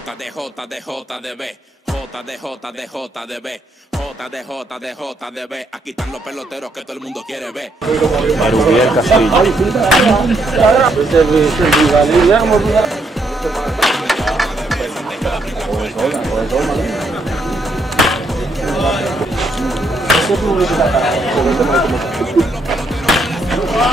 J de J de J de B. J de J de J de B. J de J de J de B. Aquí están los peloteros que todo el mundo quiere ver. Marubiel Castillo.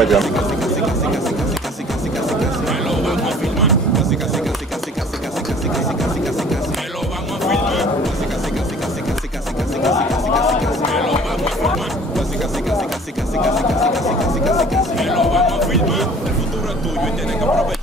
El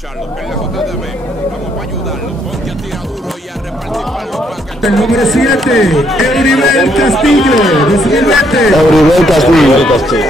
escucharlos, en la Costa Vamos para ayudarlos, ponte a tirar duro y a repartir palos. El número 7, Euribel Castillo, 2020. Euribel Castillo. Castillo.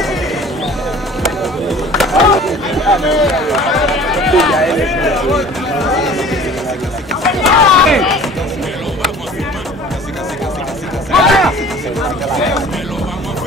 Me lo vamos a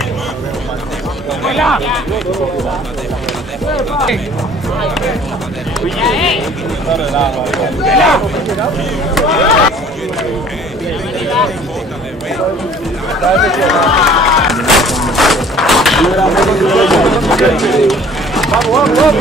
firmar. Vamos, vamos, vamos!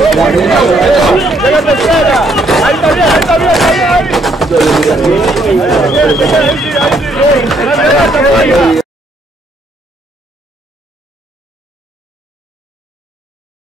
Pega a terceira! Aí tá vindo, aí tá vindo, aí, aí! Aí, aí, aí, aí!